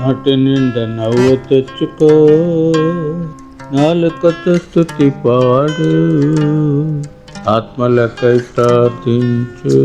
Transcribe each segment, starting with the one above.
నాటి నిండా నవ్వు తెచ్చుకో. నాలుకతో స్థుతి పాడు. ఆత్మలకై ప్రార్థించు.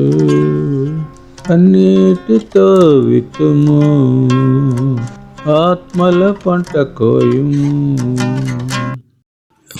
అన్నిటితో వితుము ఆత్మల పంట కోయుము.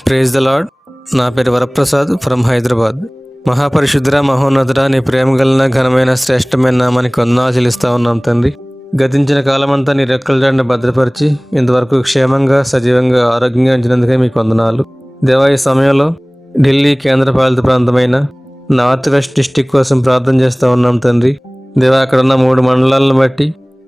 ప్రేజ్ ద లాడ్ నా పేరు వరప్రసాద్ ఫ్రమ్ హైదరాబాద్ మహాపరిశుద్ర మహోన్నతుడ నీ ప్రేమ గలన ఘనమైన శ్రేష్టమైన నామానికి వందనాలు చెల్లిస్తా ఉన్నాం తండ్రి. గతించిన కాలమంతా నీ రెక్కల జాడిని భద్రపరిచి ఇంతవరకు క్షేమంగా సజీవంగా ఆరోగ్యంగా ఉంచినందుకే మీకు వందనాలు. దేవా ఈ సమయంలో ఢిల్లీ కేంద్రపాలిత ప్రాంతమైన నార్త్ వెస్ట్ డిస్టిక్ కోసం ప్రార్థన చేస్తూ ఉన్నాం తండ్రి. దేవా అక్కడ ఉన్న మూడు మండలాలను బట్టి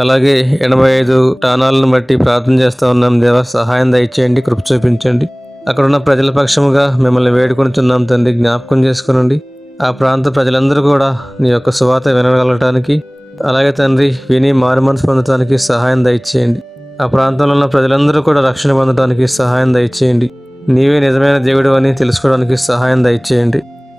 అలాగే ఎనభై ఐదు టానాలను బట్టి ప్రార్థన చేస్తూ ఉన్నాం దేవా. సహాయం దయచేయండి కృప చూపించండి. అక్కడున్న ప్రజల పక్షముగా మిమ్మల్ని వేడుకొనిచున్నాం తండ్రి. జ్ఞాపకం చేసుకునండి. ఆ ప్రాంత ప్రజలందరూ కూడా నీ యొక్క సువాత వినగలగటానికి అలాగే తండ్రి విని మారుమనసు పొందటానికి సహాయం దయచేయండి. ఆ ప్రాంతంలో ఉన్న ప్రజలందరూ కూడా రక్షణ పొందడానికి సహాయం దయచేయండి. నీవే నిజమైన దేవుడు అని తెలుసుకోవడానికి సహాయం దయచేయండి.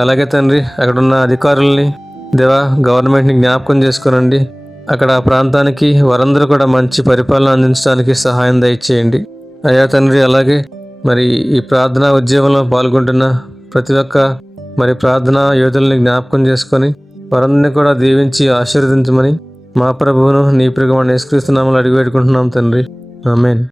అలాగే తండ్రి అక్కడున్న అధికారుల్ని దేవా గవర్నమెంట్ని జ్ఞాపకం చేసుకునండి. అక్కడ ఆ ప్రాంతానికి వారందరూ కూడా మంచి పరిపాలన అందించడానికి సహాయం దయచేయండి. అయ్యా తండ్రి అలాగే మరి ఈ ప్రార్థనా ఉద్యమంలో పాల్గొంటున్న ప్రతి ఒక్క మరి ప్రార్థనా యోధుల్ని జ్ఞాపకం చేసుకొని వారందరినీ కూడా దీవించి ఆశీర్వదించమని మా ప్రభువును నీ ప్రిగమని నిష్కరిస్తున్నామని అడిగి పెట్టుకుంటున్నాం తండ్రి. ఆమెన్.